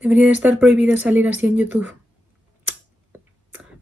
Debería de estar prohibido salir así en YouTube.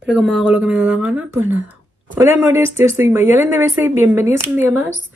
Pero como hago lo que me da la gana, pues nada. Hola amores, yo soy Mayalen de BS y bienvenidos un día más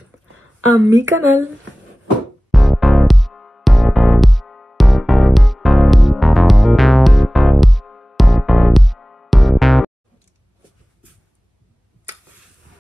a mi canal.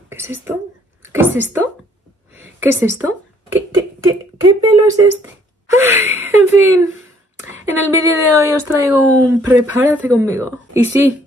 ¿Qué es esto? ¿Qué es esto? ¿Qué es esto? ¿Qué, qué, qué, qué pelo es este? Ay, en fin, en el vídeo de hoy os traigo un prepárate conmigo. Y sí,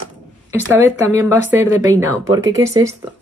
esta vez también va a ser de peinado, porque ¿qué es esto?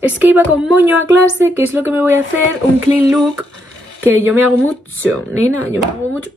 Es que iba con moño a clase, que es lo que me voy a hacer, un clean look, que yo me hago mucho, nena, yo me hago mucho.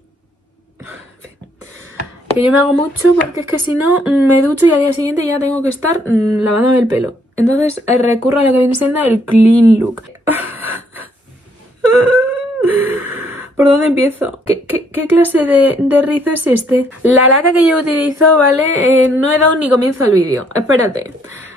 Que yo me hago mucho porque es que si no me ducho y al día siguiente ya tengo que estar mmm, lavándome el pelo. Entonces eh, recurro a lo que viene siendo el clean look. ¿Por dónde empiezo? ¿Qué, clase de, rizo es este? La laca que yo utilizo, ¿vale? Eh, no he dado ni comienzo al vídeo. Espérate.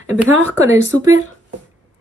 Empezamos con el súper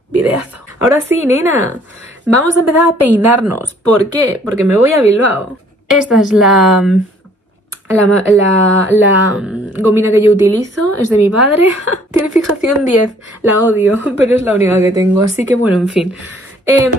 videazo. Ahora sí, nena. Vamos a empezar a peinarnos. ¿Por qué? Porque me voy a Bilbao. Esta es la... La, la, la, gomina que yo utilizo es de mi padre. Tiene fijación 10. La odio, pero es la única que tengo. Así que bueno, en fin. Eh,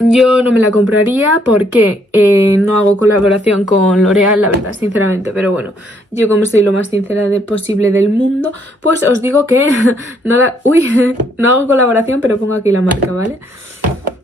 yo no me la compraría porque eh, no hago colaboración con L'Oreal, la verdad, sinceramente. Pero bueno, yo como soy lo más sincera posible del mundo, pues os digo que no la... Uy, no hago colaboración, pero pongo aquí la marca, ¿vale?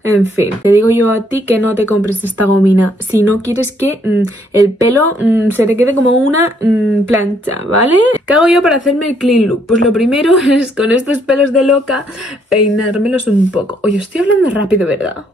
En fin, te digo yo a ti que no te compres esta gomina si no quieres que mmm, el pelo mmm, se te quede como una mmm, plancha, ¿vale? ¿Qué hago yo para hacerme el clean look? Pues lo primero es con estos pelos de loca peinármelos un poco. Oye, estoy hablando rápido, ¿verdad?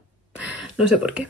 No sé por qué.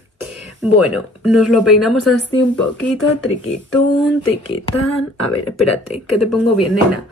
Bueno, nos lo peinamos así un poquito, triquitún, tiquitán. A ver, espérate, que te pongo bien, nena.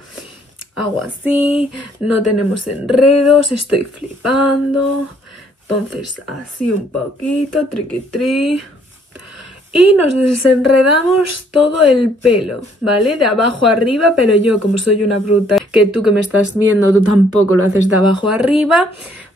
Hago así, no tenemos enredos, estoy flipando. Entonces, así un poquito, triquitri. Y nos desenredamos todo el pelo, ¿vale? De abajo arriba, pero yo como soy una bruta, que tú que me estás viendo, tú tampoco lo haces de abajo arriba,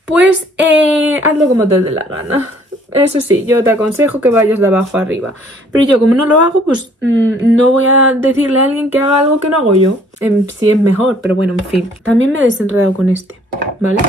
pues eh, hazlo como te dé la gana. Eso sí, yo te aconsejo que vayas de abajo arriba. Pero yo como no lo hago, pues mmm, no voy a decirle a alguien que haga algo que no hago yo. En, si es mejor, pero bueno, en fin. También me he desenredado con este, ¿vale?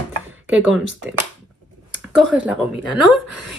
Que conste coges la gomina, ¿no?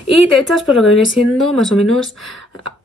Y te echas por lo que viene siendo más o menos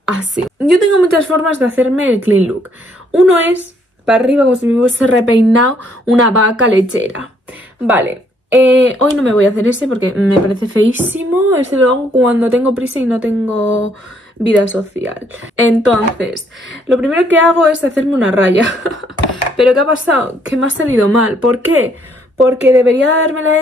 así. Yo tengo muchas formas de hacerme el clean look. Uno es para arriba como si me hubiese repeinado una vaca lechera. Vale, eh, hoy no me voy a hacer ese porque me parece feísimo. Ese lo hago cuando tengo prisa y no tengo vida social. Entonces, lo primero que hago es hacerme una raya. ¿Pero qué ha pasado? Que me ha salido mal. ¿Por qué? Porque debería haberme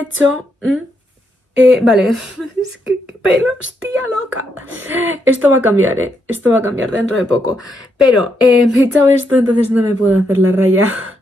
hecho... ¿m? Eh, vale, es que qué pelos, tía loca. Esto va a cambiar, ¿eh? Esto va a cambiar dentro de poco. Pero eh, me he echado esto, entonces no me puedo hacer la raya.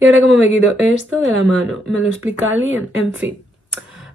Y ahora cómo me quito esto de la mano. ¿Me lo explica alguien? En fin.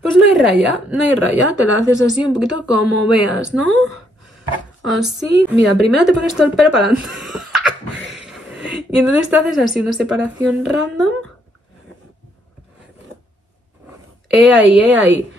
Pues no hay raya, no hay raya. Te la haces así un poquito como veas, ¿no? Así. Mira, primero te pones todo el pelo para adelante. y entonces te haces así una separación random. He ahí, he ahí.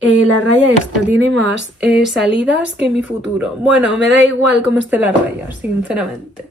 Eh, la raya esta tiene más eh, salidas que mi futuro. Bueno, me da igual cómo esté la raya, sinceramente.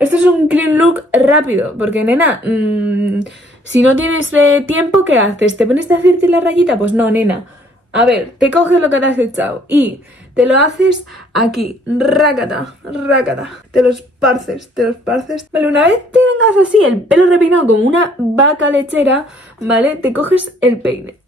Esto es un clean look rápido, porque nena, mmm, si no tienes eh, tiempo, ¿qué haces? ¿Te pones a hacerte la rayita? Pues no, nena. A ver, te coges lo que te has echado y te lo haces aquí, rácata, rácata. Te los parces, te los parces. Vale, una vez tengas así el pelo repeinado como una vaca lechera, ¿vale? Te coges el peine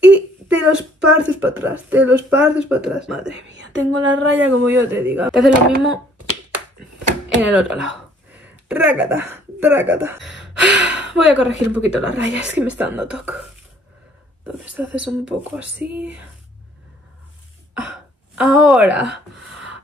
y te los parces para atrás, te los parces para atrás. Madre mía, tengo la raya como yo te diga. Te haces lo mismo en el otro lado. Rácata, rácata. Voy a corregir un poquito la raya, es que me está dando toque. Entonces haces un poco así. Ahora,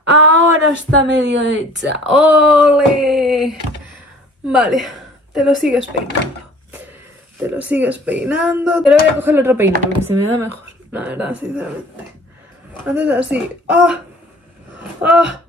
ahora está medio hecha. ¡Ole! Vale, te lo sigues peinando. Te lo sigues peinando. Pero voy a coger el otro peino porque se me da mejor. La verdad, sinceramente. Haces así. ¡Ah! ¡Ah!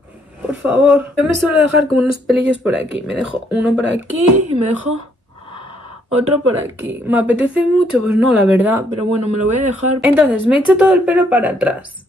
Por favor. Yo me suelo dejar como unos pelillos por aquí. Me dejo uno por aquí y me dejo otro por aquí. ¿Me apetece mucho? Pues no, la verdad. Pero bueno, me lo voy a dejar. Entonces, me echo todo el pelo para atrás.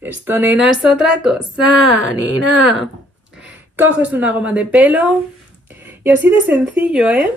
Esto, nena, es otra cosa, nena. Coges una goma de pelo y así de sencillo, ¿eh?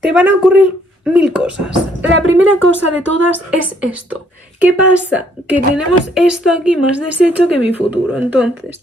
Te van a ocurrir mil cosas. La primera cosa de todas es esto. ¿Qué pasa? Que tenemos esto aquí más deshecho que mi futuro. Entonces,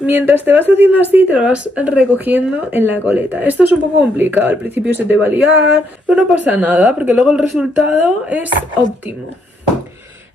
mientras te vas haciendo así, te lo vas recogiendo en la coleta. Esto es un poco complicado. Al principio se te va a liar, pero no pasa nada, porque luego el resultado es óptimo.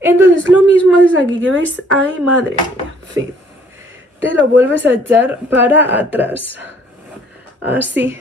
Entonces, lo mismo haces aquí, que veis ahí, madre mía, fin. Te lo vuelves a echar para atrás. Así,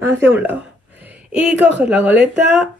hacia un lado y coges la coleta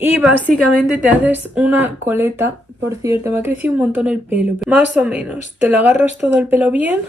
y básicamente te haces una coleta. Por cierto, me ha crecido un montón el pelo. Más o menos. Te lo agarras todo el pelo bien.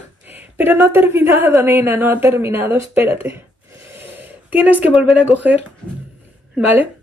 Pero no ha terminado, nena. No ha terminado. Espérate. Tienes que volver a coger, ¿vale?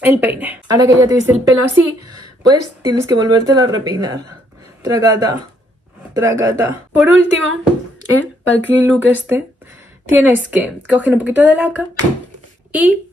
El peine. Ahora que ya tienes el pelo así, pues tienes que volvértelo a repeinar. Tracata. Tracata. Por último, ¿eh? Para el clean look este, tienes que coger un poquito de laca y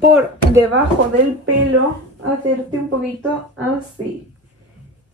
por debajo del pelo hacerte un poquito así.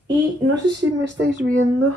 Y no sé si me estáis viendo.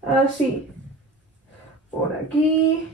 Así. Por aquí,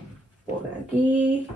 por aquí.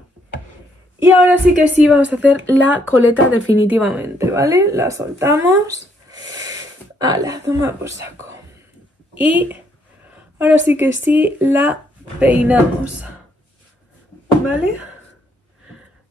Y ahora sí que sí vamos a hacer la coleta definitivamente, ¿vale? La soltamos. Ala, toma por saco. Y ahora sí que sí la peinamos. ¿Vale?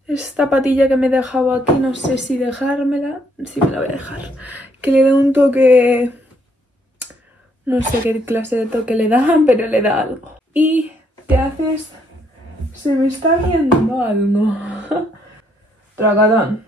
Esta patilla que me he dejado aquí, no sé si dejármela. Sí, me la voy a dejar. Que le dé un toque... No sé qué clase de toque le da, pero le da algo. Y te haces... Se me está viendo algo. Tragadón.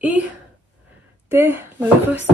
Y te lo dejas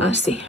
así.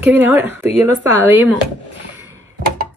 ¿Qué viene ahora? Tú y yo lo sabemos.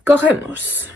Cogemos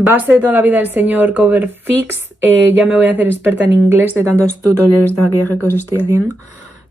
Base de toda la vida del señor Coverfix. Eh, ya me voy a hacer experta en inglés de tantos tutoriales de maquillaje que os estoy haciendo.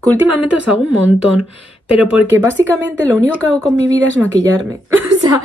Que últimamente os hago un montón. Pero porque básicamente lo único que hago con mi vida es maquillarme. o sea,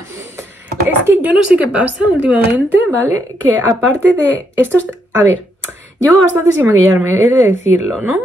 es que yo no sé qué pasa últimamente, ¿vale? Que aparte de estos... A ver, llevo bastante sin maquillarme, he de decirlo, ¿no?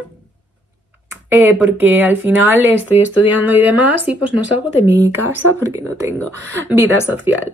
Eh, porque al final estoy estudiando y demás y pues no salgo de mi casa porque no tengo vida social.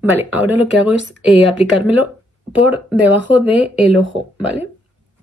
Vale, ahora lo que hago es eh, aplicármelo por debajo del ojo, ¿vale?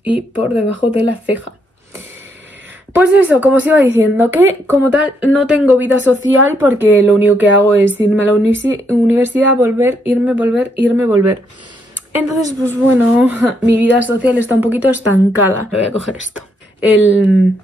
Y por debajo de la ceja. Pues eso, como os iba diciendo, que como tal no tengo vida social porque lo único que hago es irme a la universidad, volver, irme, volver, irme, volver. Entonces, pues bueno, mi vida social está un poquito estancada. Voy a coger esto. El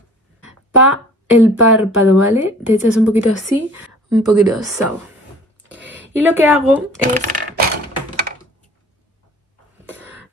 pa, el párpado, ¿vale? Te echas un poquito así, un poquito sal. Y lo que hago es...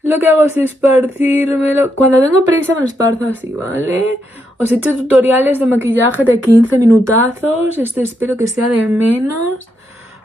Lo que hago es esparcírmelo. Cuando tengo prisa me lo esparzo así, ¿vale? Os he hecho tutoriales de maquillaje de 15 minutazos. Este espero que sea de menos.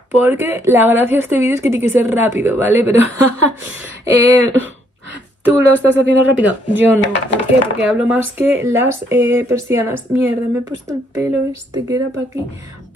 Porque la gracia de este vídeo es que tiene que ser rápido, ¿vale? Pero... eh, ¿Tú lo estás haciendo rápido? Yo no. ¿Por qué? Porque hablo más que las eh, persianas. Mierda, me he puesto el pelo este que era para aquí,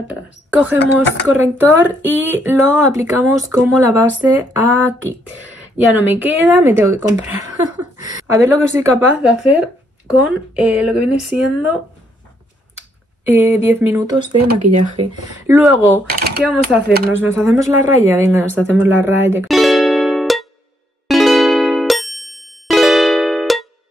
atrás. Cogemos corrector y lo aplicamos como la base aquí. Ya no me queda, me tengo que comprar. a ver lo que soy capaz de hacer con eh, lo que viene siendo 10 eh, minutos de maquillaje. Luego, ¿qué vamos a hacernos? ¿Nos hacemos la raya? Venga, nos hacemos la raya.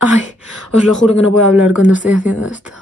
Ay, os lo juro que no puedo hablar cuando estoy haciendo esto.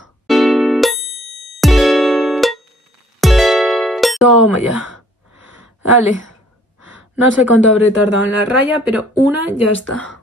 Toma ya. Vale. No sé cuánto habré tardado en la raya, pero una ya está.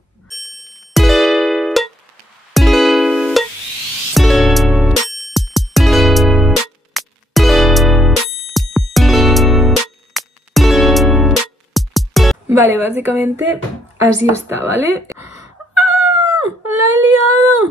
Vale, básicamente así está, ¿vale?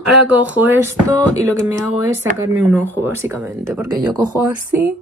Ahora cojo esto y lo que me hago es sacarme un ojo, básicamente. Porque yo cojo así,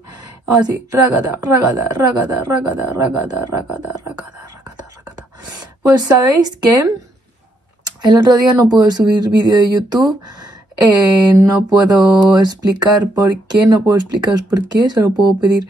así, ragata, ragata, ragata, ragata, ragata, ragata, ragata, ragata, ragata. Pues sabéis que el otro día no pude subir vídeo de YouTube. Eh, no puedo explicar por qué, no puedo explicaros por qué, solo puedo pedir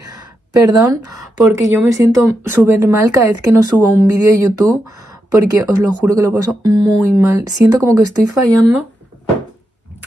perdón porque yo me siento súper mal cada vez que no subo un vídeo de YouTube porque os lo juro que lo paso muy mal. Siento como que estoy fallando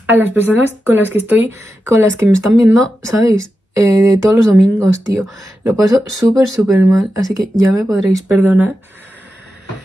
a las personas con las que estoy, con las que me están viendo, ¿sabéis? Eh, de todos los domingos, tío. Lo paso súper, súper mal, así que ya me podréis perdonar.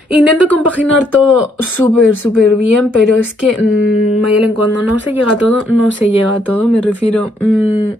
Intento compaginar todo súper, súper bien, pero es que, mmm, Mayelen, cuando no se llega a todo, no se llega a todo. Me refiero... Mmm,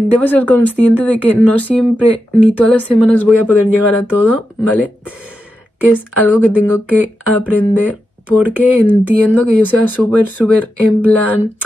debo ser consciente de que no siempre, ni todas las semanas voy a poder llegar a todo, ¿vale? Que es algo que tengo que aprender porque entiendo que yo sea súper, súper en plan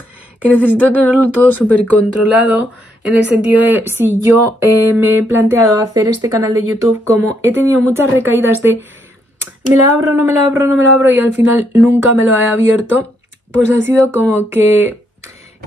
que necesito tenerlo todo súper controlado en el sentido de si yo eh, me he planteado hacer este canal de YouTube como he tenido muchas recaídas de me la abro, no me la abro, no me la abro y al final nunca me lo he abierto, pues ha sido como que,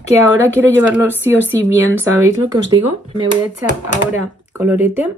que ahora quiero llevarlo sí o sí bien, ¿sabéis lo que os digo? Me voy a echar ahora colorete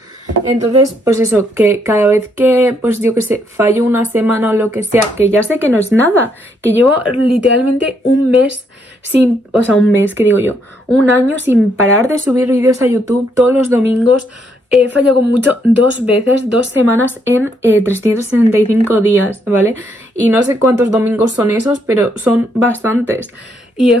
entonces, pues eso, que cada vez que, pues yo que sé, fallo una semana o lo que sea, que ya sé que no es nada, que llevo literalmente un mes sin, o sea, un mes, que digo yo, un año sin parar de subir vídeos a YouTube todos los domingos, he fallado mucho dos veces, dos semanas en 365 eh, días, ¿vale? Y no sé cuántos domingos son esos, pero son bastantes. Y he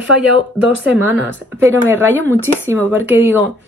fallado dos semanas, pero me rayo muchísimo porque digo,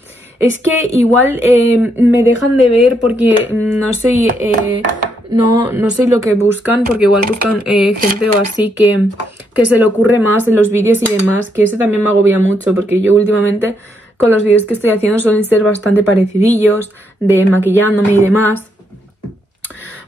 es que igual eh, me dejan de ver porque no soy, eh, no, no soy lo que buscan, porque igual buscan eh, gente o así que, que se le ocurre más en los vídeos y demás, que ese también me agobia mucho, porque yo últimamente con los vídeos que estoy haciendo suelen ser bastante parecidillos, de maquillándome y demás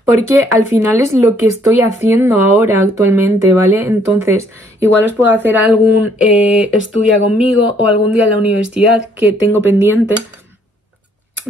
porque al final es lo que estoy haciendo ahora actualmente, ¿vale? Entonces, igual os puedo hacer algún eh, estudia conmigo o algún día en la universidad que tengo pendiente.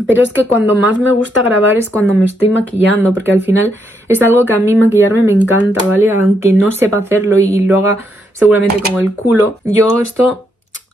Pero es que cuando más me gusta grabar es cuando me estoy maquillando, porque al final es algo que a mí maquillarme me encanta, ¿vale? Aunque no sepa hacerlo y lo haga seguramente como el culo. Yo esto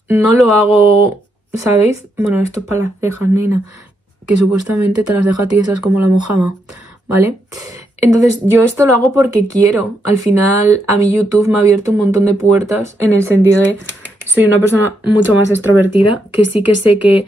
no lo hago, ¿sabéis? Bueno, esto es para las cejas, nena, que supuestamente te las deja tiesas como la mojama. ¿Vale? Entonces yo esto lo hago porque quiero. Al final a mi YouTube me ha abierto un montón de puertas en el sentido de soy una persona mucho más extrovertida, que sí que sé que,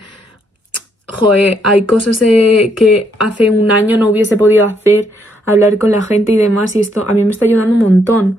joder, hay cosas eh, que hace un año no hubiese podido hacer, hablar con la gente y demás, y esto a mí me está ayudando un montón.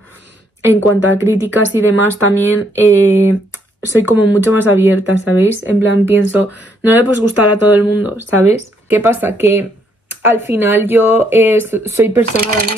En cuanto a críticas y demás, también eh, soy como mucho más abierta, ¿sabéis? En plan, pienso, no le puedes gustar a todo el mundo, ¿sabes? ¿Qué pasa? Que al final yo eh, soy persona también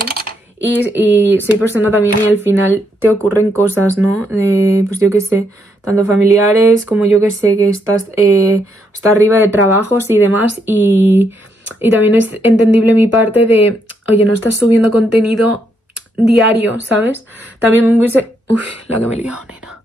y, soy persona también y al final te ocurren cosas, ¿no? Eh, pues yo qué sé, tanto familiares como yo que sé que estás eh, arriba de trabajos y demás y, y también es entendible mi parte de, oye, no estás subiendo contenido diario, ¿sabes? También me hubiese... Uy, la que me he liado, nena.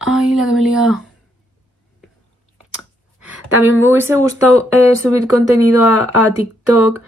Ay, la que me he liado. También me hubiese gustado eh, subir contenido a, TikTok,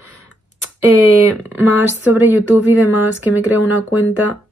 eh, más sobre YouTube y demás, que me creo una cuenta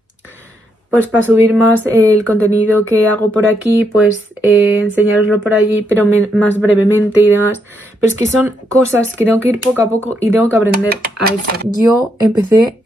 pues para subir más el contenido que hago por aquí, pues eh, enseñaroslo por allí, pero más brevemente y demás. Pero es que son cosas que tengo que ir poco a poco y tengo que aprender a eso. Yo empecé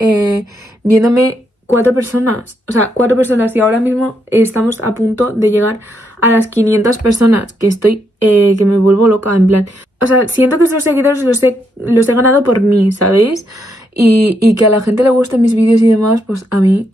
viéndome cuatro personas, o sea, cuatro personas y ahora mismo estamos a punto de llegar a las 500 personas, que estoy, eh, que me vuelvo loca, en plan. O sea, siento que esos seguidores los he, los he ganado por mí, ¿sabéis? Y, y que a la gente le gusten mis vídeos y demás, pues a mí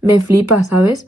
me flipa, ¿sabes?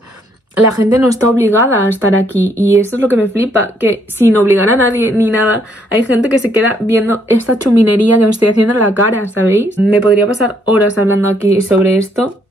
La gente no está obligada a estar aquí y eso es lo que me flipa, que sin obligar a nadie ni nada, hay gente que se queda viendo esta chuminería que me estoy haciendo en la cara, ¿sabéis? Me podría pasar horas hablando aquí sobre esto,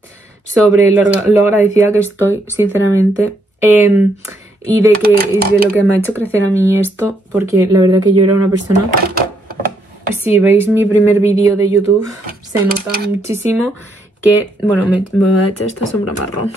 sobre lo, lo agradecida que estoy, sinceramente. Eh, y de, que, de lo que me ha hecho crecer a mí esto, porque la verdad que yo era una persona... Si veis mi primer vídeo de YouTube, se nota muchísimo que... Bueno, me, voy a echar esta sombra marrón.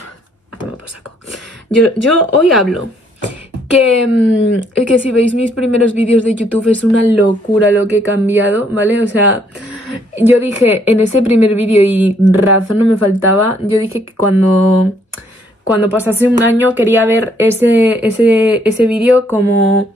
saco. Yo, yo hoy hablo que, mm, que si veis mis primeros vídeos de YouTube es una locura lo que he cambiado, ¿vale? O sea, yo dije en ese primer vídeo y razón no me faltaba, yo dije que cuando cuando pasase un año quería ver ese, ese, ese vídeo como,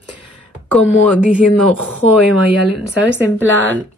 como diciendo, joe Mayalen, ¿sabes? En plan,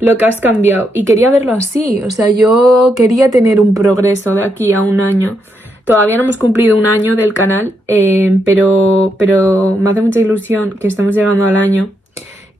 lo que has cambiado. Y quería verlo así, o sea, yo quería tener un progreso de aquí a un año. Todavía no hemos cumplido un año del canal, eh, pero, pero me hace mucha ilusión que estamos llegando al año.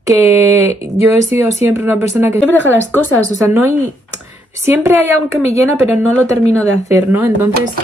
Que yo he sido siempre una persona que siempre deja las cosas, o sea, no hay siempre hay algo que me llena, pero no lo termino de hacer, ¿no? Entonces,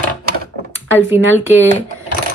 al final que,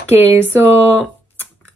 que eso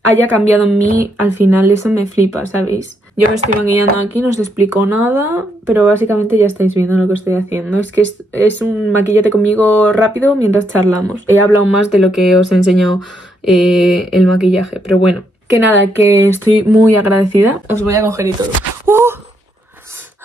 haya cambiado en mí, al final eso me flipa, ¿sabéis? Yo me estoy maquillando aquí, no os explico nada, pero básicamente ya estáis viendo lo que estoy haciendo. Es que es, un maquillate conmigo rápido mientras charlamos. He hablado más de lo que os he enseñado eh, el maquillaje, pero bueno. Que nada, que estoy muy agradecida. Os voy a coger y todo. ¡Uh!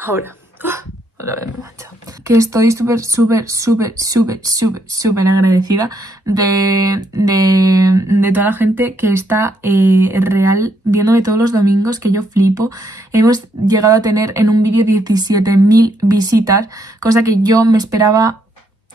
Ahora. Otra vez me Que estoy súper, súper, súper, súper, súper, súper agradecida de, de, toda la gente que está eh, real viéndome todos los domingos, que yo flipo. Hemos llegado a tener en un vídeo 17.000 visitas, cosa que yo me esperaba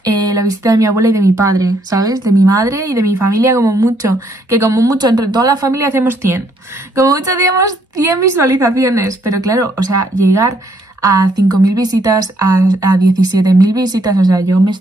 eh, la visita de mi abuela y de mi padre, ¿sabes? De mi madre y de mi familia como mucho. Que como mucho, entre toda la familia hacemos 100. Como mucho hacíamos 100 visualizaciones. Pero claro, o sea, llegar a 5.000 visitas, a, a 17.000 visitas, o sea, yo me,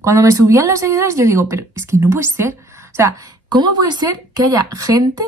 Cuando me subían los seguidores yo digo, pero es que no puede ser. O sea, ¿cómo puede ser que haya gente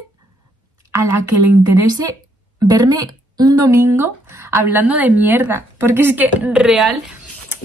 a la que le interese verme un domingo hablando de mierda? Porque es que real,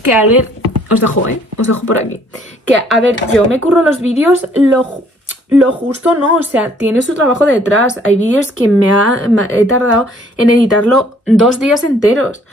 que a ver, os dejo, ¿eh? Os dejo por aquí. Que a ver, yo me curro los vídeos, lo lo justo no, o sea, tiene su trabajo detrás. Hay vídeos que me, ha, he tardado en editarlo dos días enteros.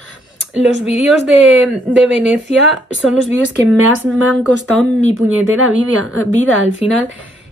Los vídeos de, de, Venecia son los vídeos que más me han costado mi puñetera vida, vida. Al final,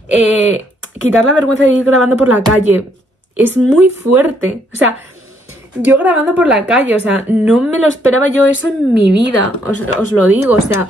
eh, quitar la vergüenza de ir grabando por la calle es muy fuerte. O sea, yo grabando por la calle, o sea, no me lo esperaba yo eso en mi vida, os, os lo digo, o sea,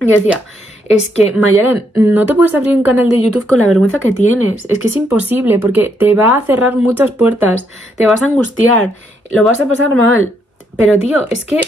yo decía, es que, Mayalen, no te puedes abrir un canal de YouTube con la vergüenza que tienes. Es que es imposible porque te va a cerrar muchas puertas, te vas a angustiar, lo vas a pasar mal. Pero, tío, es que...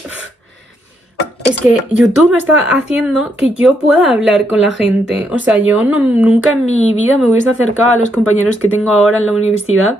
Es que YouTube me está haciendo que yo pueda hablar con la gente. O sea, yo no, nunca en mi vida me hubiese acercado a los compañeros que tengo ahora en la universidad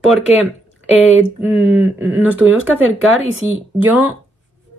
porque eh, mm, nos tuvimos que acercar y si yo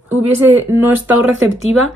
hubiese no estado receptiva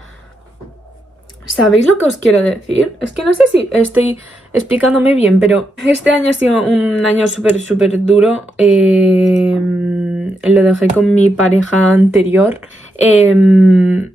¿Sabéis lo que os quiero decir? Es que no sé si estoy explicándome bien, pero este año ha sido un año súper, súper duro. Em, lo dejé con mi pareja anterior. Em,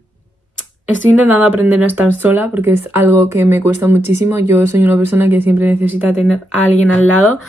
estoy intentando aprender a estar sola porque es algo que me cuesta muchísimo. Yo soy una persona que siempre necesita tener a alguien al lado,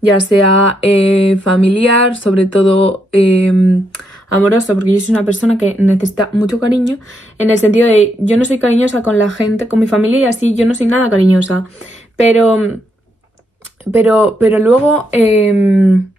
ya sea eh, familiar, sobre todo em, amoroso, porque yo soy una persona que necesita mucho cariño, en el sentido de yo no soy cariñosa con la gente, con mi familia y así yo no soy nada cariñosa. Pero, pero, pero luego em,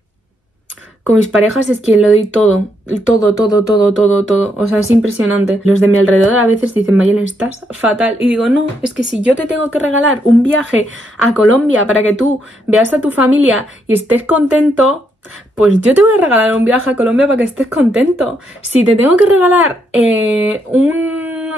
con mis parejas es que lo doy todo, todo, todo, todo, todo, todo. O sea, es impresionante. Los de mi alrededor a veces dicen, Mayel, estás fatal. Y digo, no, es que si yo te tengo que regalar un viaje a Colombia para que tú veas a tu familia y estés contento, pues yo te voy a regalar un viaje a Colombia para que estés contento. Si te tengo que regalar eh,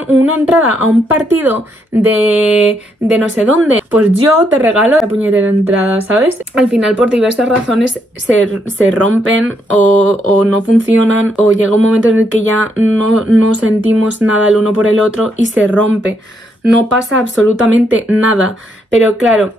una entrada a un partido de, de no sé dónde, pues yo te regalo la puñetera entrada, ¿sabes? Al final, por diversas razones, se, rompen o, o, no funcionan o llega un momento en el que ya no, no sentimos nada el uno por el otro y se rompe. No pasa absolutamente nada. Pero claro,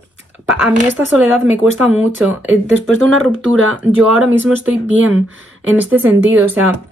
a mí esta soledad me cuesta mucho. Eh, después de una ruptura, yo ahora mismo estoy bien en este sentido. O sea,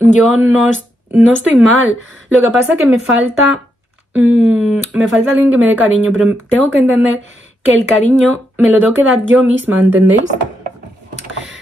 yo no, no estoy mal. Lo que pasa es que me falta. Mm, me falta alguien que me dé cariño, pero tengo que entender que el cariño me lo tengo que dar yo misma, ¿entendéis?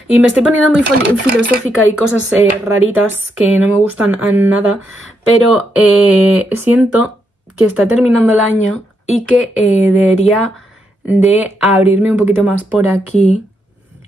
Y me estoy poniendo muy filosófica y cosas eh, raritas que no me gustan a nada, pero eh, siento que está terminando el año y que debería de abrirme un poquito más por aquí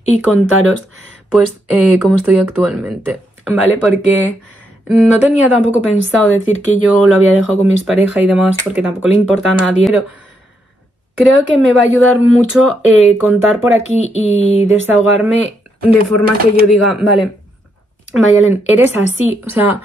y contaros pues eh, cómo estoy actualmente, ¿vale? Porque no tenía tampoco pensado decir que yo lo había dejado con mis parejas y demás porque tampoco le importa a nadie, pero creo que me va a ayudar mucho eh, contar por aquí y desahogarme de forma que yo diga, vale, Mayalen, eres así, o sea,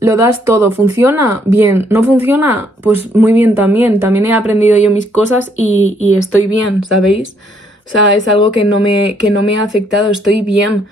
lo das todo. ¿Funciona? Bien. ¿No funciona? Pues muy bien también. También he aprendido yo mis cosas y, estoy bien, ¿sabéis? O sea, es algo que no, me, que no me ha afectado. Estoy bien.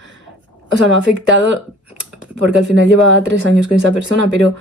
O sea, me ha afectado porque al final llevaba tres años con esa persona, pero,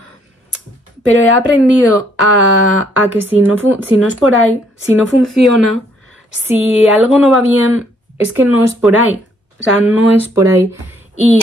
pero he aprendido a, a que si no, si no es por ahí, si no funciona, si algo no va bien, es que no es por ahí. O sea, no es por ahí. Y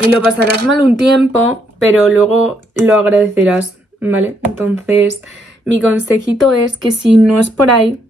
y lo pasarás mal un tiempo, pero luego lo agradecerás, ¿vale? Entonces, mi consejito es que si no es por ahí,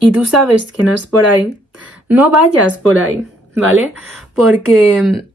y tú sabes que no es por ahí, no vayas por ahí, ¿vale? Porque,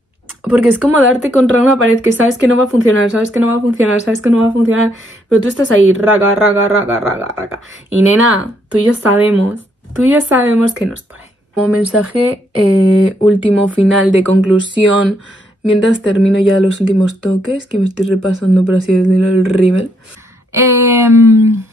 porque es como darte contra una pared que sabes que no va a funcionar, sabes que no va a funcionar, sabes que no va a funcionar, pero tú estás ahí, raga, raga, raga, raga, raga. Y nena, tú ya sabemos, tú ya sabemos que no es por ahí. Como mensaje eh, último, final, de conclusión, mientras termino ya los últimos toques, que me estoy repasando por así decirlo el rímel. Em,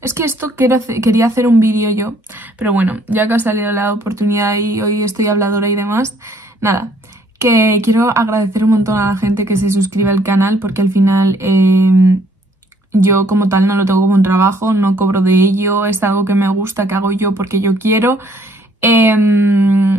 es que esto quería hacer un vídeo yo, pero bueno, ya que ha salido la oportunidad y hoy estoy habladora y demás, nada, que quiero agradecer un montón a la gente que se suscribe al canal porque al final em, yo como tal no lo tengo como un trabajo, no cobro de ello, es algo que me gusta, que hago yo porque yo quiero. Em,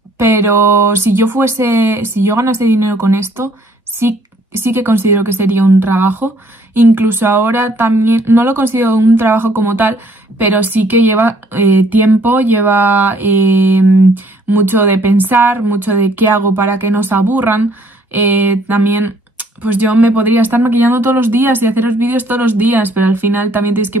pero si yo fuese, si yo ganase dinero con esto, sí, sí que considero que sería un trabajo. Incluso ahora también, no lo considero un trabajo como tal, pero sí que lleva eh, tiempo, lleva em, mucho de pensar, mucho de qué hago para que no se aburran. Eh, también pues yo me podría estar maquillando todos los días y haceros vídeos todos los días, pero al final también tenéis que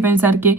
pensar que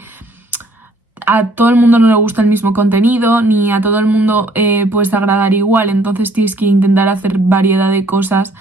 a todo el mundo no le gusta el mismo contenido, ni a todo el mundo eh, puedes agradar igual, entonces tienes que intentar hacer variedad de cosas.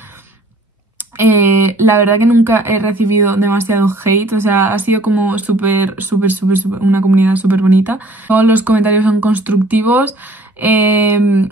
Eh, la verdad que nunca he recibido demasiado hate, o sea, ha sido como súper, súper, súper, una comunidad súper bonita. Todos los comentarios son constructivos eh,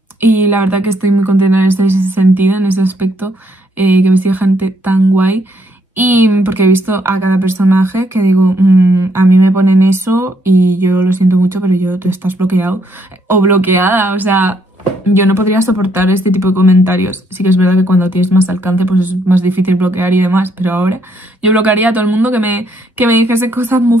y la verdad que estoy muy contenta en ese sentido, en ese aspecto. Eh, que me sigue gente tan guay. Y porque he visto a cada personaje que digo, mm, a mí me ponen eso y yo lo siento mucho, pero yo tú estás bloqueado o bloqueada. O sea, yo no podría soportar este tipo de comentarios. Sí que es verdad que cuando tienes más alcance pues es más difícil bloquear y demás, pero ahora yo bloquearía a todo el mundo que me, que me dijese cosas muy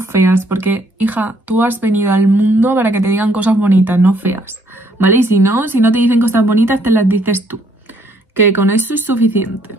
feas. Porque, hija, tú has venido al mundo para que te digan cosas bonitas, no feas. ¿Vale? Y si no, si no te dicen cosas bonitas, te las dices tú que con eso es suficiente.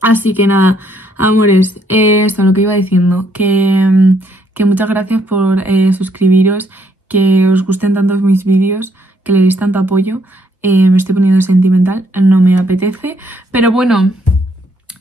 Así que nada, amores, eh, esto es lo que iba diciendo, que, que muchas gracias por eh, suscribiros, que os gusten tantos mis vídeos, que le deis tanto apoyo. Eh, me estoy poniendo sentimental, no me apetece, pero bueno,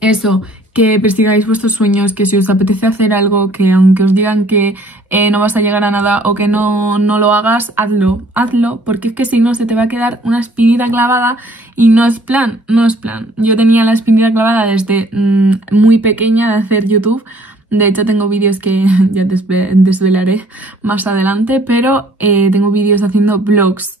eso, que persigáis vuestros sueños, que si os apetece hacer algo, que aunque os digan que eh, no vas a llegar a nada o que no, no lo hagas, hazlo, hazlo, porque es que si no se te va a quedar una espinita clavada y no es plan, no es plan. Yo tenía la espinita clavada desde mm, muy pequeña de hacer YouTube, de hecho tengo vídeos que ya desvelaré más adelante, pero eh, tengo vídeos haciendo vlogs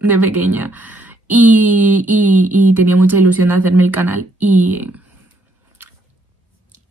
de pequeña y, y tenía mucha ilusión de hacerme el canal y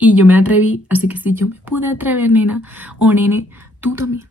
y yo me atreví, así que si yo me pude atrever, nena o nene, tú también.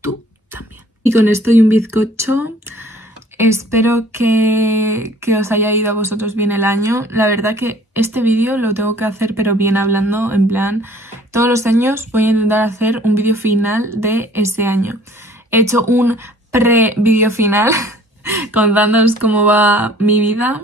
Tú también. Y con esto y un bizcocho, espero que, que os haya ido a vosotros bien el año. La verdad que este vídeo lo tengo que hacer, pero bien hablando, en plan, todos los años voy a intentar hacer un vídeo final de ese año. He hecho un pre-vídeo final contándoos cómo va mi vida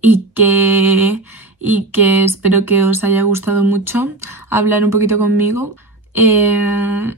y que y que espero que os haya gustado mucho hablar un poquito conmigo. Eh,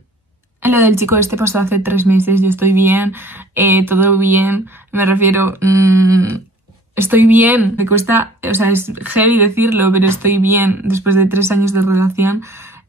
lo del chico este pasó hace tres meses, yo estoy bien, eh, todo bien, me refiero, mm, estoy bien, me cuesta, o sea, es heavy decirlo, pero estoy bien después de tres años de relación,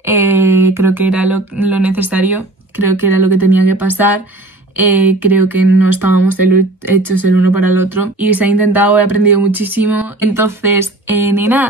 eh, creo que era lo, lo necesario, creo que era lo que tenía que pasar eh, creo que no estábamos hechos el uno para el otro y se ha intentado, he aprendido muchísimo. Entonces, eh, nena,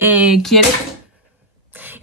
eh, quiere...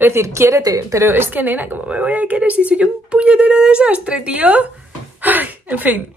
Es decir, quiérete, pero es que nena, ¿cómo me voy a querer si soy un puñetero desastre, tío? En fin.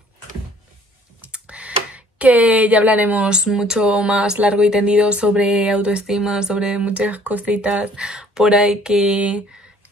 Que ya hablaremos mucho más largo y tendido sobre autoestima, sobre muchas cositas por ahí que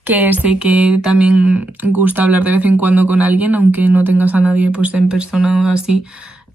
que sé que también gusta hablar de vez en cuando con alguien, aunque no tengas a nadie pues en persona o así,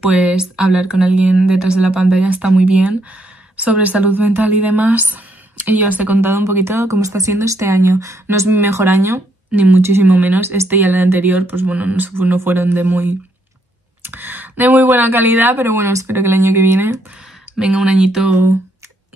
pues hablar con alguien detrás de la pantalla está muy bien sobre salud mental y demás. Y os he contado un poquito cómo está siendo este año. No es mi mejor año, ni muchísimo menos. Este y el anterior, pues bueno, no fueron de muy, de muy buena calidad, pero bueno, espero que el año que viene venga un añito,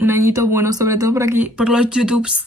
un añito bueno, sobre todo por aquí, por los YouTubes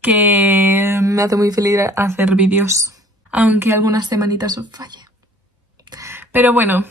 que me hace muy feliz hacer vídeos, aunque algunas semanitas os falle. Pero bueno,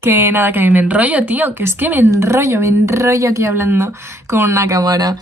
que nada, que me enrollo, tío, que es que me enrollo, me enrollo aquí hablando con una cámara.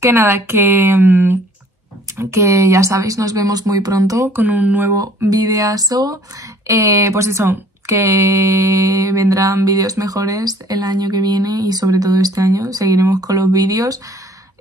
Que nada, que, mm, que ya sabéis, nos vemos muy pronto con un nuevo videazo. Eh, pues eso, que vendrán vídeos mejores el año que viene y sobre todo este año. Seguiremos con los vídeos.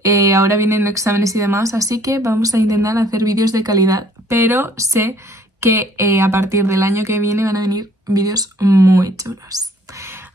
Eh, ahora vienen exámenes y demás, así que vamos a intentar hacer vídeos de calidad. Pero sé que eh, a partir del año que viene van a venir vídeos muy chulos.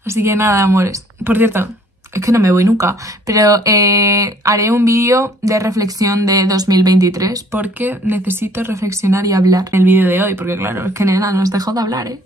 Así que nada, amores. Por cierto, es que no me voy nunca, pero eh, haré un vídeo de reflexión de 2023 porque necesito reflexionar y hablar en el vídeo de hoy, porque claro, es que nena, no has dejado de hablar, ¿eh?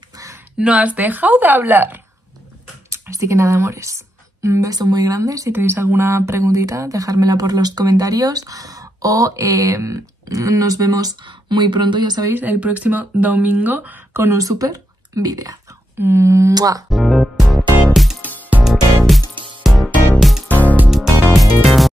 No has dejado de hablar. Así que nada, amores. Un beso muy grande. Si tenéis alguna preguntita, dejármela por los comentarios o eh, nos vemos muy pronto, ya sabéis, el próximo domingo con un súper videazo. ¡Mua!